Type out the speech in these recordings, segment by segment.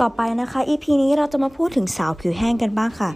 ต่อไปนะคะ EP นี้เราจะมาพูดถึงสาวผิวแห้งกันบ้างค่ะ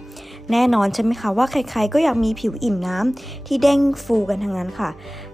แน่นอนใช่ไหมคะว่าใครๆก็อยากมีผิวอิ่มน้ำที่เด้งฟูกันทั้งนั้นค่ะ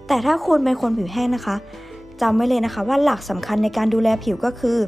แต่ถ้าคุณเป็นคนผิวแห้งนะคะจำไว้เลยนะคะ ว่าหลักสำคัญในการดูแลผิวก็คือ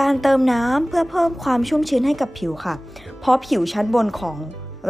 การเติมน้ำเพื่อเพิ่มความชุ่มชื้นให้กับผิวค่ะ เพราะผิวชั้นบนของ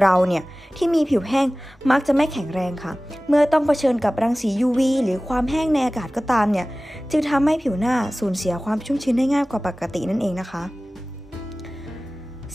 เราเนี่ยที่มีผิวแห้งมักจะไม่แข็งแรงค่ะ เมื่อต้องเผชิญกับรังสี UV หรือความแห้งในอากาศก็ตามเนี่ยจึงทำให้ผิวหน้าสูญเสียความชุ่มชื้นได้ง่ายกว่าปกตินั่นเองนะคะ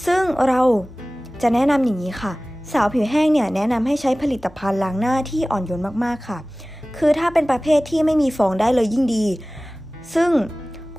ซึ่งเราจะแนะนำอย่างนี้ค่ะ สาวผิวแห้งเนี่ยแนะนำให้ใช้ผลิตภัณฑ์ล้างหน้าที่อ่อนโยนมากๆค่ะ คือถ้าเป็นประเภทที่ไม่มีฟองได้เลยยิ่งดี ซึ่ง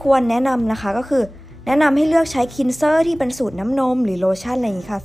ควรแนะนำนะคะก็คือ แนะนำให้เลือกใช้คินเซอร์ที่เป็นสูตรน้ำนมหรือโลชั่นอะไรอย่างนี้ค่ะ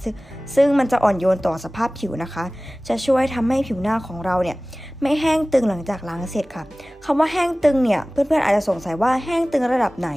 ซึ่งมันจะอ่อนโยนต่อสภาพผิวนะคะ จะช่วยทำให้ผิวหน้าของเราเนี่ยไม่แห้งตึงหลังจากล้างเสร็จค่ะคำว่าแห้งตึงเนี่ยเพื่อนๆอาจจะสงสัยว่าแห้งตึงระดับไหน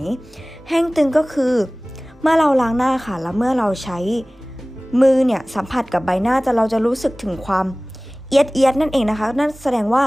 แห้งตึงก็คือ เมื่อเราล้างหน้าค่ะ แล้วเมื่อเราใช้มือเนี่ยสัมผัสกับใบหน้าจะเราจะรู้สึกถึงความเอี๊ยดเอี๊ยดนั่นเองนะคะ นั่นแสดงว่า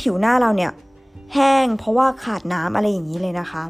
ผิวหน้าเราเนี่ยแห้งเพราะว่าขาดน้ำอะไรอย่างนี้เลยนะคะ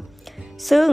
ซึ่ง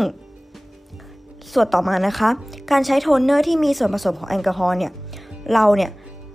ส่วนต่อมานะคะ การใช้โทนเนอร์ที่มีส่วนผสมของแอลกอฮอล์เนี่ย เราเนี่ย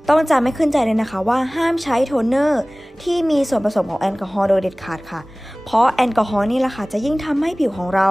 ต้องจำให้ขึ้นใจเลยนะคะว่าห้ามใช้โทนเนอร์ที่มีส่วนผสมของแอลกอฮอล์โดยเด็ดขาดค่ะ เพราะแอลกอฮอล์นี่แหละค่ะจะยิ่งทำให้ผิวของเรา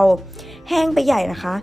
แห้งไปใหญ่นะคะ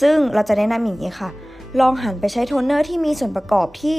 ซึ่งเราจะแนะนำอย่างนี้ค่ะ ลองหันไปใช้โทนเนอร์ที่มีส่วนประกอบที่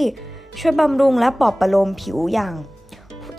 ช่วยบำรุงและปลอบประโลมผิวอย่าง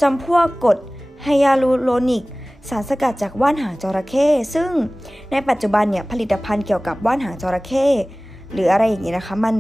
จำพวกกรด hyaluronic สารสกัดจากว่านหางจระเข้ซึ่งในปัจจุบันเนี่ยผลิตภัณฑ์เกี่ยวกับว่านหางจระเข้หรืออะไรอย่างนี้นะคะ มัน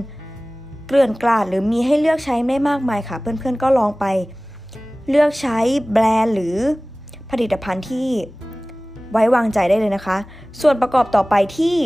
เกลื่อนกลาดหรือมีให้เลือกใช้ไม่มากมายค่ะ เพื่อนๆก็ลองไป เลือกใช้แบรนด์หรือผลิตภัณฑ์ที่ไว้วางใจได้เลยนะคะ ส่วนประกอบต่อไปที่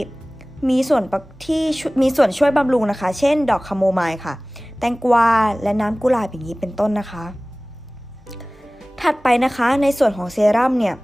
มีส่วนที่มีส่วนช่วยบำรุงนะคะ เช่น ดอกคาโมไมล์ค่ะ แตงกวาและน้ำกุหลาบอย่างนี้เป็นต้นนะคะ ถัดไปนะคะในส่วนของเซรั่มเนี่ย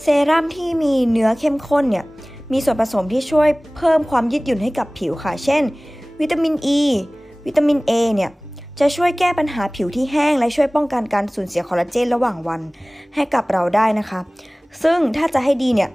เซรั่มที่มีเนื้อเข้มข้นเนี่ยมีส่วนผสมที่ช่วยเพิ่มความยืดหยุ่นให้กับผิวค่ะ เช่น วิตามินอ e, ี วิตามิน A เนี่ยจะช่วยแก้ปัญหาผิวที่แห้งและช่วยป้องกันการสูญเสียคอลลาเจนระหว่างวันให้กับเราได้นะคะ ซึ่งถ้าจะให้ดีเนี่ย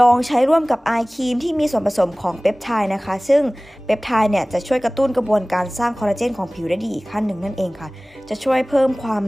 ลองใช้ร่วมกับไอครีมที่มีส่วนผสมของเปปไทด์นะคะ ซึ่งเปปไทด์เนี่ยจะช่วยกระตุ้นกระบวนการสร้างคอลลาเจนของผิวได้ดีอีกขั้นหนึ่งนั่นเองค่ะ จะช่วยเพิ่มความ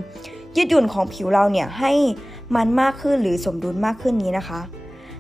ยืดหยุ่นของผิวเราเนี่ยให้มันมากขึ้นหรือสมดุลมากขึ้นนี้นะคะ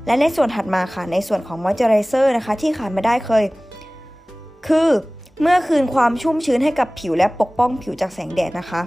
และในส่วนถัดมาค่ะ ในส่วนของมอยเจอไรเซอร์นะคะ ที่ขาดไม่ได้เลย คือ เพื่อคืนความชุ่มชื้นให้กับผิวและปกป้องผิวจากแสงแดดนะคะ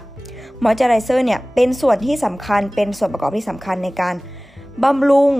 มอยเจอไรเซอร์เนี่ยเป็นส่วนที่สำคัญเป็นส่วนประกอบที่สำคัญในการบำรุง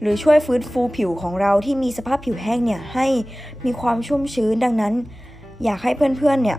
หรือช่วยฟื้นฟูผิวของเราที่มีสภาพผิวแห้งเนี่ยให้มีความชุ่มชื้นดังนั้น อยากให้เพื่อนๆเนี่ย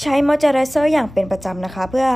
ใช้มอยเจอไรเซอร์อย่างเป็นประจำนะคะเพื่อ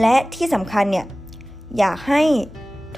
และที่สำคัญเนี่ยอยากให้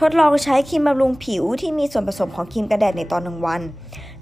ทดลองใช้ครีมบำรุงผิวที่มีส่วนผสมของครีมกันแดดในตอนกลางวัน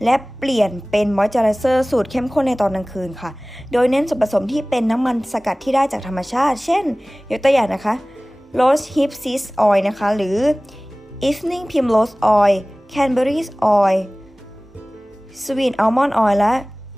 และเปลี่ยนเป็นมอยเจอไรเซอร์สูตรเข้มข้นในตอนกลางคืนค่ะ โดยเน้นส่วนผสมที่เป็นน้ำมันสกัดที่ได้จากธรรมชาติ เช่น ยกตัวอย่างนะคะ Rose Hip Seed Oil นะคะ หรือ Evening Primrose Oil Cranberries Oil Sweet Almond Oil และ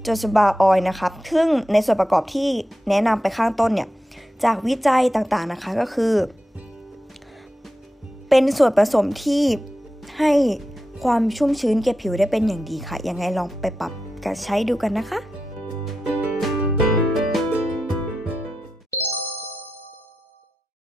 Jojoba Oil นะคะซึ่งในส่วนประกอบที่แนะนำไปข้างต้นเนี่ย จากวิจัยต่างๆนะคะก็คือ เป็นส่วนผสมที่ให้ความชุ่มชื้นแก่ผิวได้เป็นอย่างดีค่ะ ยังไงลองไปปรับกันใช้ดูกันนะคะ